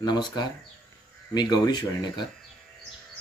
नमस्कार मी गौरीश वेळणेकर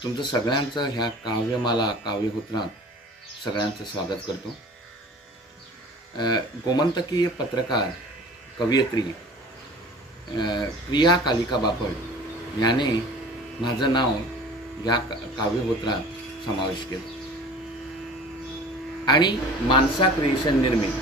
तुमचं सगळ्यांचं ह्या काव्यमाला काव्यपुत्रात सगळ्यांचं स्वागत करतो. गोमंतकीय पत्रकार कवयित्री प्रिया कालिका बापट याने माझं नाव या का- काव्यपुत्रात समावेश केला. आणि मानसा क्रिएशन निर्मित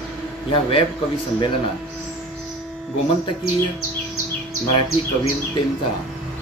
या वेब कवी संमेलनात गोमंतकीय मराठी कवितेंचा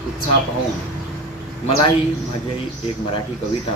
उत्साह पाहून मलाही माझी एक मराठी कविता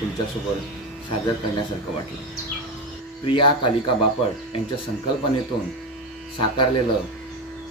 तुमच्यासोबत सादर करण्यासारखं वाटलं. प्रिया कालिका बापट यांच्या संकल्पनेतून साकारलेलं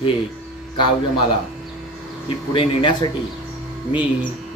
हे काव्यमाला ती पुढे नेण्यासाठी मी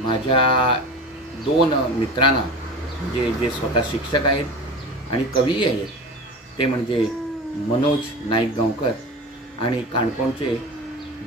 माझ्या दोन मित्रांना जे जे स्वतः शिक्षक आहेत आणि कवी आहेत ते म्हणजे मनोज नाईक गावकर आणि काणकोणचे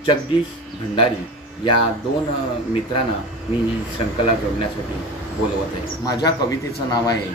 जगदीश भंडारी या दोन मित्रांना मी ही श्रंखला जोडण्यासाठी बोलवत आहे. माझ्या कवितेचं नाव आहे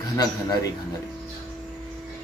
घन घनरी घनरी.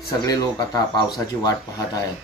सगळे लोक आता पावसाची वाट पाहत आहेत.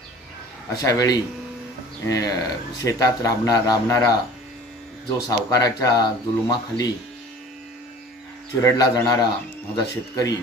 अशा वेळी शेतात राबणार राबणारा जो सावकाराच्या जुलुमाखाली चिरडला जाणारा माझा शेतकरी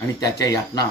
आणि त्याच्या यातना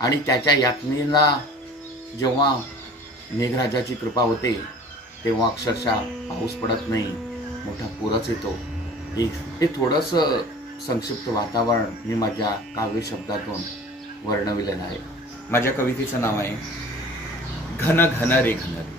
आणि त्याच्या यातनेला जेव्हा मेघराजाची कृपा होते तेव्हा अक्षरशः पाऊस पडत नाही मोठा पूरच येतो. हे हे थोडंसं संक्षिप्त वातावरण मी माझ्या काव्य शब्दातून वर्णविलेलं आहे. माझ्या कवितेचं नाव आहे घन घन रे घन रे.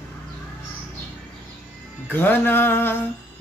घन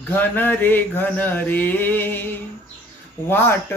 घन रे घन रे वाट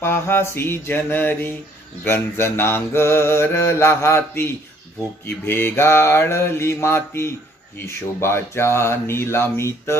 पाहासी जनरी गंज नांगर लहाती हो भुकी भेगाळली माती? हिशोबाच्या निलामीत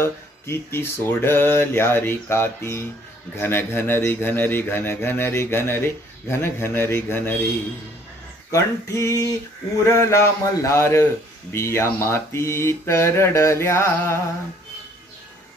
किती सोडल्या रे काती? घन घन रे घन रे घन घन रे घन रे घन घन रे घन रे. कंठी उरला मल्हार बिया माती तरडल्या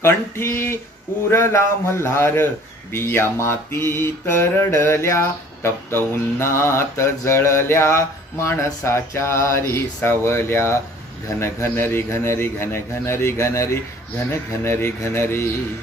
कंठी उरला मल्हार बिया माती तरडल्या तप्त उन्नात जळल्या माणसाचारी सावल्या. घन घनरी घनरी घन घनरी घनरी घन घनरी घनरी.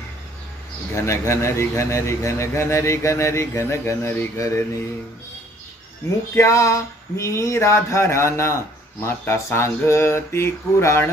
घन घनरी घनरी घन घनरी घनरी घन घनरी घरणी. मुक्या मी राधाराना माता सांगती कुराण.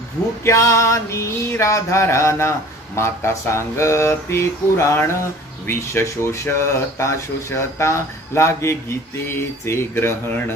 भूक्यानी राधाराना माता सांगते पुराण विष शोषता शोषता लागे गीतेचे ग्रहण.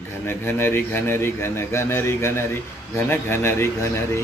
घन घन रे घन रे घन घन रे घन रे घन घन रे घन रे.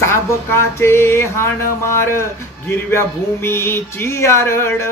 चाबकाचे हाण मार गिरव्या भूमीची आरड.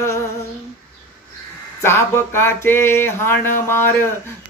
चाबकाचे हाण मार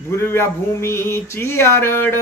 गुरव्या भूमीची आरड.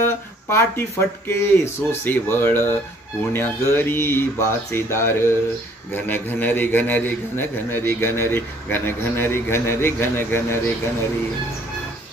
पाटी फटके सोसेवळ पुण्या गरीबाचे दार घन घन रे घन रे घन घन रे घन रे घन घन रे घन रे घन घन रे घन रे.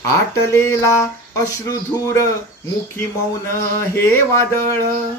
आटलेला अश्रुधूर मुखी मौन हे वादळ.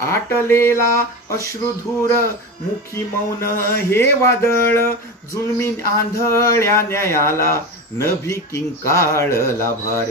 आटलेला अश्रुधूर मुखी मौन हे वादळ. जुलमी आंधळ्या न्यायाला नभी किंकाळला भार.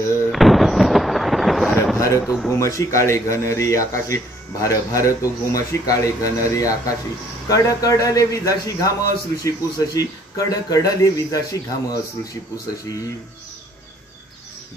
भार भार तू घुमशी काळे घनरी आकाशी. भार भार तू घुमशी काळे घनरी आकाशी. कड कडले विजाशी घाम असृषी पुसशी. कड कडले विजाशी घाम असृषी पुसशी.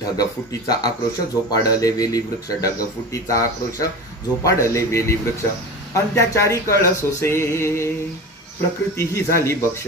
ढगफुटीचा आक्रोश झोपाडले वेली वृक्ष. ढगफुटीचा आक्रोश झोपाडले वेली वृक्ष. अंत्याचारी कळ सोसे. प्रकृती ही झाली बक्ष.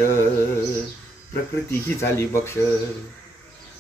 प्रकृती ही झाली बक्ष.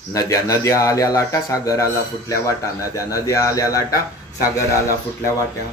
नद्या नद्या आल्या लाटा सागराला फुटल्या वाटा. नद्या नद्या आल्या लाटा सागराला फुटल्या वाट्या.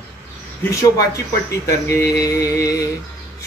हिशोबाची पट्टी तरंगे.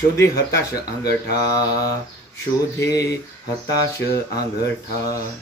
शोधे हताश अंगठा. शोधे हताश अंगठा.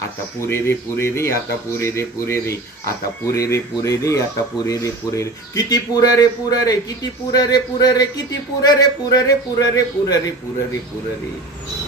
आता पुरे रे पुरे रे आता पुरे रे पुरे रे. आता पुरे रे पुरे रे आता पुरे रे पुरे रे. किती पुर रे पुर रे किती पुर रे पुर रे किती पुर रे पुर रे पुर रे पुर रे पुर रे पुर रे. घन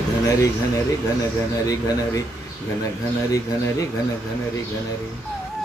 घन रे घन रे घन घन रे घन रे घन घन रे घन रे घन घन रे घन रे.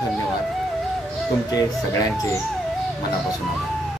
धन्यवाद. तुमचे सगळ्यांचे मनापासून आभार.